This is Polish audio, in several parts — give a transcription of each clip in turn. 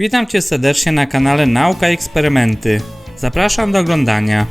Witam Cię serdecznie na kanale Nauka i Eksperymenty. Zapraszam do oglądania.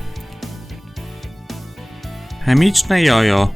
Chemiczne jojo.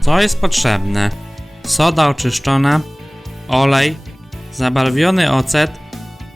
Co jest potrzebne? Soda oczyszczona, olej, zabarwiony ocet,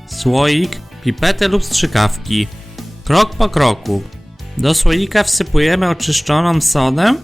słoik, pipetę lub strzykawki. Krok po kroku. Do słoika wsypujemy oczyszczoną sodę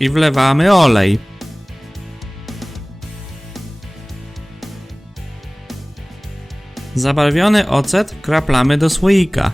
i wlewamy olej. Zabarwiony ocet kraplamy do słoika.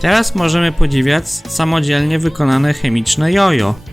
Teraz możemy podziwiać samodzielnie wykonane chemiczne jojo.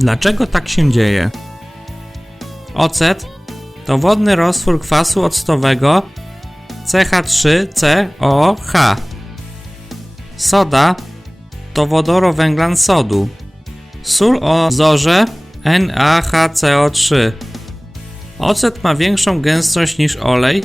Dlaczego tak się dzieje? Ocet to wodny roztwór kwasu octowego CH3COOH. Soda to wodorowęglan sodu. Sól o zorze NaHCO3. Ocet ma większą gęstość niż olej,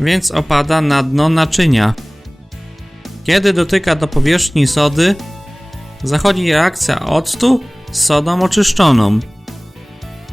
więc opada na dno naczynia. Kiedy dotyka do powierzchni sody, zachodzi reakcja octu sodą oczyszczoną.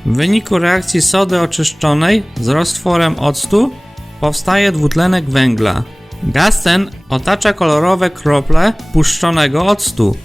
W wyniku reakcji sody oczyszczonej z roztworem octu powstaje dwutlenek węgla. Gaz ten otacza kolorowe krople puszczonego octu,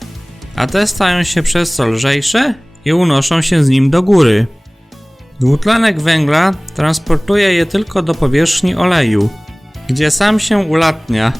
a te stają się przez to lżejsze i unoszą się z nim do góry. Dwutlenek węgla transportuje je tylko do powierzchni oleju, gdzie sam się ulatnia.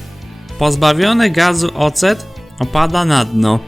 Pozbawiony gazu ocet opada na dno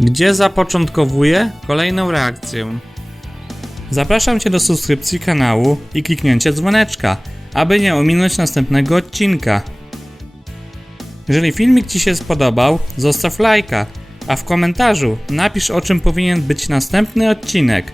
gdzie zapoczątkowuje kolejną reakcję. Zapraszam Cię do subskrypcji kanału i kliknięcia dzwoneczka, aby nie ominąć następnego odcinka. Jeżeli filmik Ci się spodobał, zostaw lajka, a w komentarzu napisz o czym powinien być następny odcinek.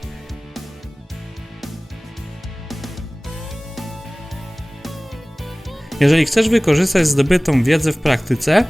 Jeżeli chcesz wykorzystać zdobytą wiedzę w praktyce,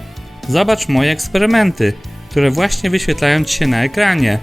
zobacz moje eksperymenty, które właśnie wyświetlają Ci się na ekranie.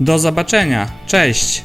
Do zobaczenia, cześć!